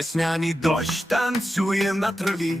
Весняний дощ танцює на траві,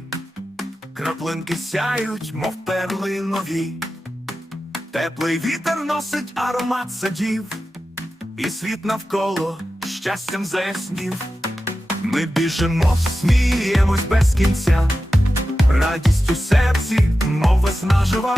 краплинки сяють, мов перли нові. Теплий вітер носить аромат садів, і світ навколо щастям заяснів. Ми біжимо, сміємось без кінця, радість у серці, мов весна жива.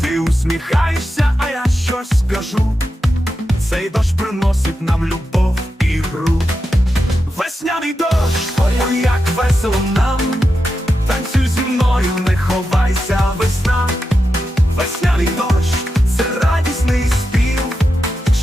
Ти усміхаєшся, а я щось скажу. Цей дощ приносить нам любов і гру. Весняний дощ, ой, як весело нам. Танцюй зі мною, не ховайся, весна. Весняний дощ, це радісний спів,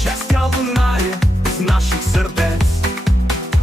щастя лунає з наших сердець.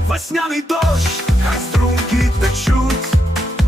Весняний дощ, хай струнки течуть,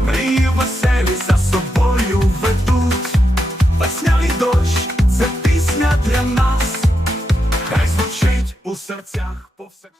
мрії веселі за собою ведуть. Весняний дощ, це пісня для нас, хай звучить у серцях повсякчас.